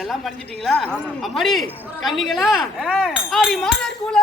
எல்லாம் படிஞ்சிட்டீங்களா? அம்மாடி கண்ணிங்களா. ஆடி மாதர் குல.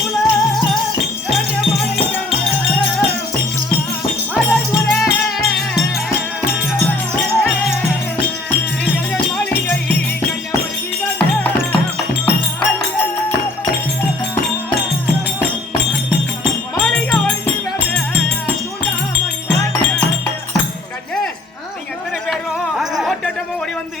நீங்க எத்தனை பேரும் ஓட்டோட்டமா ஓடி வந்து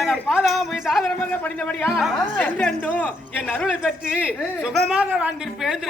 என் பாதாம் போய் தாதனமாக படிந்தபடியா என்றென்றும் என் அருளை பெற்று சுகமாக வாழ்ந்திருப்பேன்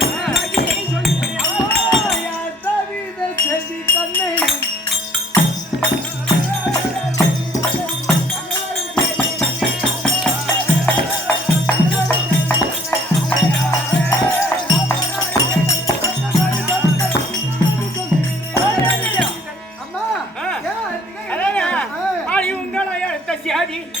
எடுத்த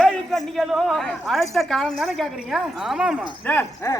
ஏழு கண்ணிகளும் அழைத்த காலம் தானே கேக்குறீங்க? ஆமாமா டேய், ஆ.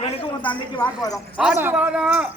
எனக்கு உன் தந்தைக்கு வாக்குவாதம்.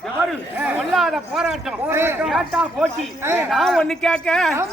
எவரு கொல்லாத போராட்டம். கேட்டா போட்டி நான் ஒண்ணு கேட்க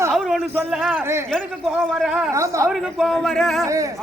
அவர் ஒண்ணு சொல்ல. எனக்கு கோபம் வர அவருக்கு கோபம் வர.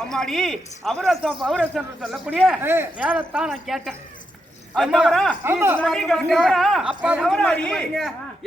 அம்மாடி அவரை அவரை சொல்லக்கூடிய வேலைத்தான் நான் கேட்டேன்.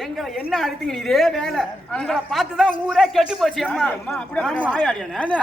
எங்களை என்ன அடித்தீங்க? இதே வேலை. உங்களை பார்த்து தான் ஊரே கெட்டு போச்சு அம்மா?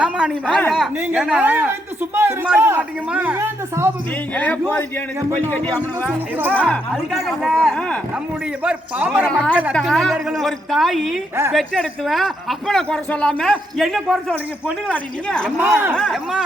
ஆமா நீ நீங்க சும்மா சும்மா இருக்க மாட்டீங்கம்மா. இந்த சாபம் நீங்களே போதிட்டு எனக்கு பள்ளி கட்டி அதுக்காக இல்ல. நம்முடைய பேர் பாமர மக்கள் ஒரு தாயி பெற்றெடுத்துவன் அப்பனை குறை சொல்லாம என்ன குறை சொல்றீங்க? பொண்ணுங்களாடி நீங்க அம்மா அம்மா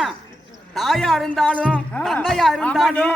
தாயா இருந்தாலும் தந்தையா இருந்தாலும்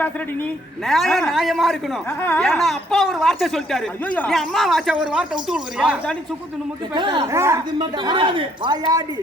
பேசுறடி நீ. நியாயம் நியாயமா இருக்கணும். ஏன்னா அப்பா ஒரு வார்த்தை சொல்லிட்டாரு. நீ அம்மா வாச்சா ஒரு வார்த்தை விட்டு கொடுக்குறியா சுக்கு துணு முக்கு பேசுறாரு. இது மட்டும் கிடையாது வாயாடி?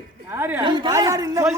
வாயாடி போய்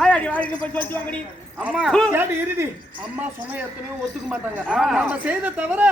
வாயாடி, வாயாடின்னு போய் சொல்லிட்டு வாங்கடி. அம்மா கேட்டு இருடி. அம்மா சொன்னா எத்தனையோ ஒத்துக்க மாட்டாங்க. நம்ம செய்த தவிர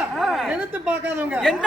எடுத்து பார்க்காதவங்க. எந்த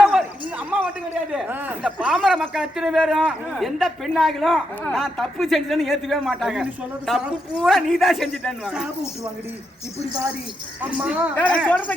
அம்மா மட்டும் கிடையாது. இந்த பாமர மக்கள் எத்தனை பேரும் எந்த பெண்ணாகிலும் நான் தப்பு செஞ்சேன்னு ஏத்துக்கவே மாட்டாங்க. தப்பு பூரா நீ தான் செஞ்சுட்டேன்னு விட்டுருவாங்கடி இப்படி வாடி. அம்மா. சொல்றத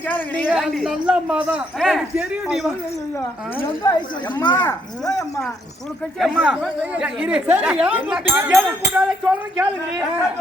நல்ல அம்மா தான் தெரியும் நீ. அம்மா ஏய், அம்மா, உனக்கு கட்சி அம்மா ஏ, இரு. சரி, ஏன் என்ன? எனக்கு கூடாது, சொல்றத கேளுங்கடி.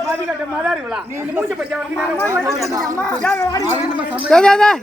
மதிக்கட்ட மதாரி விழா. மூஞ்சி பச்சை வச்சுக்கிட்டு அம்மா, ஏங்க வாடி.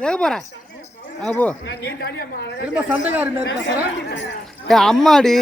எங்க போற? அங்க போ. நீ தனி அம்மா, அழகா ரொம்ப சண்டைக்காரி மாதிரி பேசுறேன் ஏ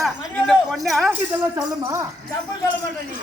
அம்மாடி இந்த பொண்ணு இதெல்லாம் சொல்லுமா? தப்பு சொல்ல நீ.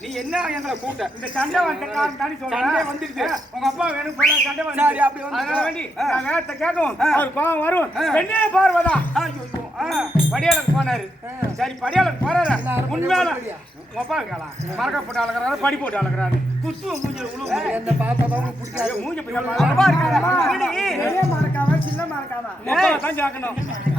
நீ என்ன எங்களை கூட்ட இந்த சண்டை வந்த காரணம் தாண்டி. சண்டை. உங்க அப்பா வேணும் போல சண்டை சரி, வந்து அப்படி வந்து வேண்டி. நான் வேகத்தை கேட்கும். அவர் கோவம் வரும். பெண்ணே பார்வதா. படியாளர் போனாரு. சரி படியாளர் போறாரு? உண்மையால உங்க அப்பா கேளாம் மரக்க போட்டு அழகிறாரு படி போட்டு அழகிறாரு. குத்து மூஞ்சில உழுவு பிடிக்காது. மூஞ்சி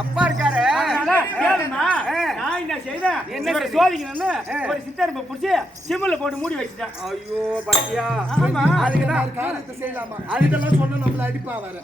அப்பா இருக்காரு. நான் என்ன செய்தேன் என்ன? சோதிக்கணும்னு ஒரு சித்தரும்பை பிடிச்சி சிம்மில் போட்டு மூடி வச்சுட்டேன். ஐயோ பாத்தியா? ஆமா. அதுக்கு நான் காரியத்தை செய்யலாமா? அதுக்கெல்லாம் சொன்னா நம்மள அடிப்பா வர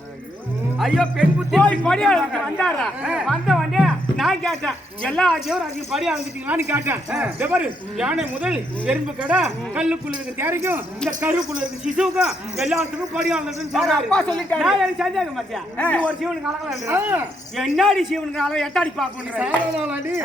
ஐயோ பெண் புத்தி போய் படியாளருக்கு வந்தாரா வந்த உடனே நான் கேட்டேன். எல்லா ஜீவராஜியும் படி அளந்துட்டீங்களான்னு கேட்டேன். இதோ பாரு யானை முதல் எறும்பு கடை கல்லுக்குள்ள இருக்க தேரைக்கும் இந்த கருக்குள்ள இருக்க சிசுவுக்கும் எல்லாத்துக்கும் படி. நான் எனக்கு சந்தேகம் மாத்தியா ஒரு சிவனுக்கு அழகா என்னாடி சிவனுக்கு அழகா எட்டாடி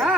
ஆ,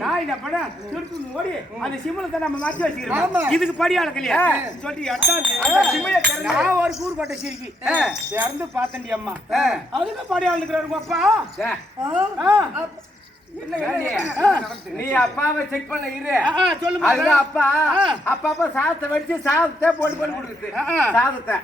நான் என்ன பண்ணேன் திருட்டு ஓடி அந்த சிம்மலத்தை நம்ம மாத்தி ஆமா. வச்சுக்கிறோம் இதுக்கு படி அளக்கலையா சொல்லி எட்டாந்து நான் ஒரு கூறுபட்ட சிரிக்கி இறந்து பார்த்தண்டி அம்மா. அதுக்கு படி அளந்துக்கிறாரு அப்பா நீ அப்பாவை செக் பண்ண இரு. சொல்லுமா அப்பா. அப்பா அப்பா சாதத்தை வடிச்சு சாதத்தை போட்டு போட்டு கொடுக்குது. சாதத்தை.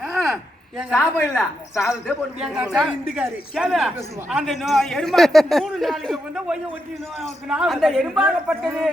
சாபம் இல்ல சாதத்தை போட்டு இந்துக்காரி. கேளு. அந்த எருமை மூணு நாளைக்கு வந்து ஒய்ய ஒட்டி அந்த அது.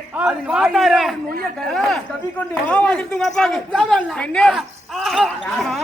என்ன?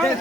என்ன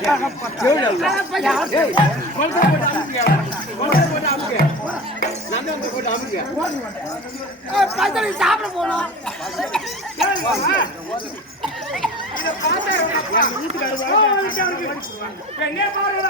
பாரு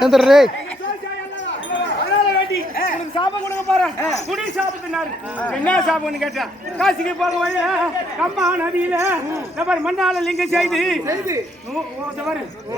சந்திரரே அதனால உனக்கு சாபம் கொடுக்க போறேன். குடி சாபத்தினாரு. என்ன சாபம்னு கேட்டேன். காசிக்கு போக வழி, கம்பா நதியில இந்த பாரு, மண்ணால லிங்கம் செய்து.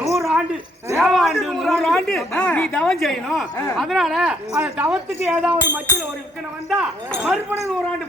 நூறு ஆண்டு தேவாண்டு நூறு ஆண்டு நீ தவம் செய்யணும். அதனால அந்த தவத்துக்கு ஏதாவது ஒரு மச்சில ஒரு விக்கனம் வந்தா மறுபடியும் நூறு ஆண்டு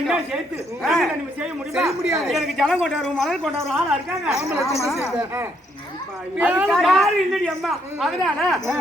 என்ன சேர்த்து? நீங்க செய்ய முடியுமா? எனக்கு ஜலம் கொண்டாரும் மலர் கொண்டாரும் ஆளா இருக்காங்க. அம்மா. அதனால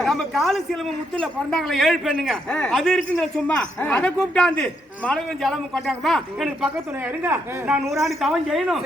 நம்ம கால சிலம்பு முத்துல பிறந்தாங்களே ஏழு பெண்ணுங்க. அது இருக்குங்க சும்மா. அதை கூப்பிட்டாந்து மலரும் ஜலமும் கொண்டாங்கம்மா எனக்கு பக்கத்துல இருங்க. நான் நூறாண்டு தவம் செய்யணும்.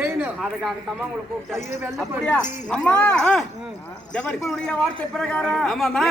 அதுக்காக தம்மா உங்களை கூப்பிட்டேன். அம்மா. உங்களுடைய வார்த்தை பிரகாரம்.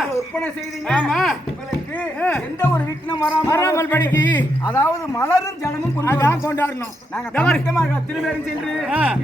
நீங்க ஒப்பனை செய்தீங்க. ஆமா உங்களுக்கு எந்த ஒரு விக்னம் வராம வராமல் படிக்கு அதாவது மலரும் ஜலமும். அதான் கொண்டாடணும் நாங்க. தமிழகமாக திருவேரும் சென்று.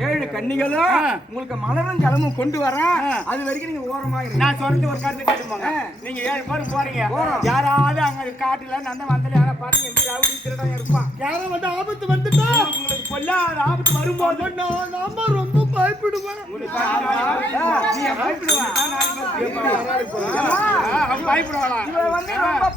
ஏழு கன்னிகளும். உங்களுக்கு மலரும் ஜலமும் கொண்டு வரேன். அது வரைக்கும் நீங்க ஓரமா நான் சொல்றது ஒரு கருத்து கேட்டுப்போங்க. நீங்க ஏழு பேர் போறீங்க. யாராவது அங்க காட்டுல நந்த வந்தல யாரா பாருங்க எப்படி ரவுடி திருடன் இருப்பான் யாரும் வந்து ஆபத்து வந்துட்டா உங்களுக்கு பொல்லாத ஆபத்து வரும்போது நாம ரொம்ப பயப்படுவேன்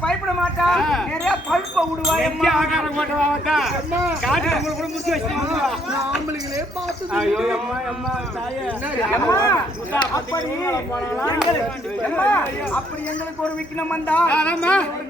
பயப்பட மாட்டா ஆ. நிறைய பழுப்ப ஆகாரம் வச்சு பார்த்து அப்படி? எங்களுக்கு ஒரு விக்னம் வந்தா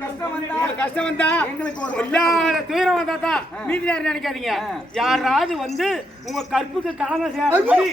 கஷ்டம் வந்தா கஷ்டம் வந்தா எங்களுக்கு ஒரு இல்லாத துயரம் வந்தா தான் மீதி நினைக்காதீங்க யாராவது வந்து உங்க கற்புக்கு கலங்க சேரபடி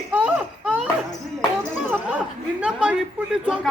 என்னப்பா இப்படி நான்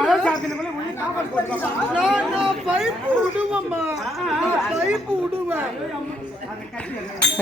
நான் பைப்பு விடுவேம்மா. நான் பைப்பு விடுவேன்.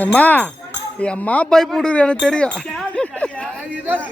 அம்மா அம்மா பைப் விடுறது எனக்கு தெரியும். இதான்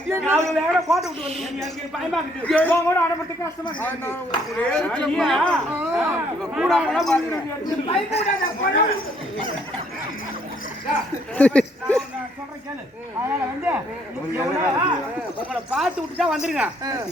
உங்களை பார்த்து விட்டுதான் வந்துருங்க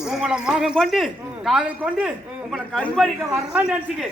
உங்களை மோகம் கொண்டு காதல் கொண்டு உங்களை கண்பழிக்க வரலாம்னு நினைச்சுக்க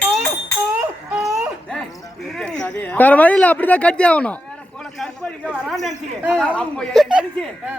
வேற வழியில் அப்படிதான் கட்டி ஆகணும் கற்பழிக்க வரான்னு நினைச்சு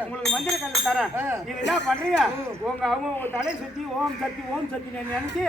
உங்களுக்கு மந்திர கல்லு தரேன். இது என்ன பண்றீங்க? உங்க அவங்க உங்க தலையை சுத்தி ஓம் சக்தி ஓம் சக்தி நினைச்சு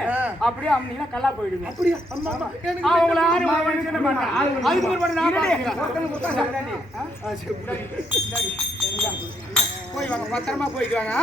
அப்படியே அம்னீங்கன்னா கல்லா போயிடுங்க. அப்படியா? அவங்கள யாரும்? அதுக்கு நான். போய் வாங்க பத்திரமா போயிட்டு வாங்க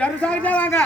ஜருசாகிட்டா வாங்க.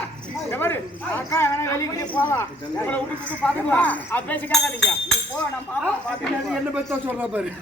பாரு. அக்கா எங்கன்னா வெளியே போலாம் உங்களை விட்டு பாத்துக்கலாம். அது பேசி கேட்காதீங்க நீ போ நான் பாப்பா பாத்துக்கிறேன். என்ன பத்தி சொல்ற பாரு.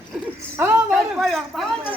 ஆ போய் வாங்க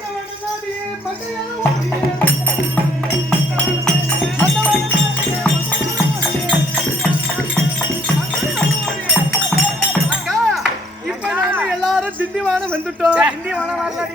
இப்ப நாம எல்லாரும் திண்டிவானம் வந்துட்டோம்.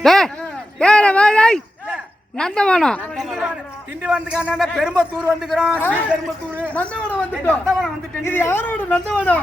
டே வேற நந்தவனம். திண்டிவனத்துக்கான பெரும்பத்தூர் வந்துக்கிறோம். பெரும்பத்தூர். நந்தவனம் வந்துட்டோம். நந்தவனம் வந்துட்டு இது யாரோட நந்தவனம்?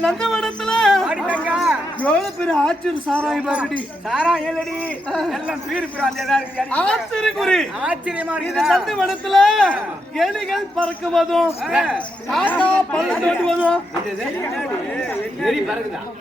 நந்தவனத்துல. எவ்வளவு பேர் ஆச்சரிய சாராயம் பாருடி. சாரா ஏழடி. எல்லாம் பீர். ஆச்சரிய குறி ஆச்சரியமா இது இருக்குது நந்தவனத்துல எலிகள் பறக்குவதும் காக்கா பல்லு தோண்டுவதும்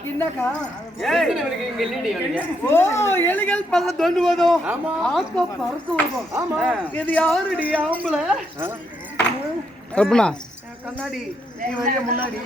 என்னக்கா? ஓ எலிகள் பல்ல தோண்டுவதும் காக்கா பறக்குவதும் ஆமா. இது யாருடி ஆம்பளை? கண்ணாடி. வரிய முன்னாடி.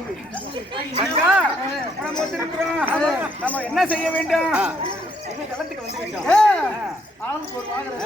நம்ம என்ன செய்ய வேண்டும்? இந்த தளத்துக்கு வந்து விட்டோம். ஏ, ஆளுக்கு ஒரு வாங்குறேன்.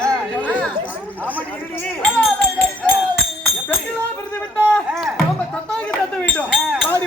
வேண்டும் வாடி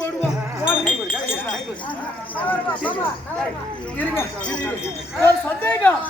போடுவோம். இருங்க சந்தேகம்.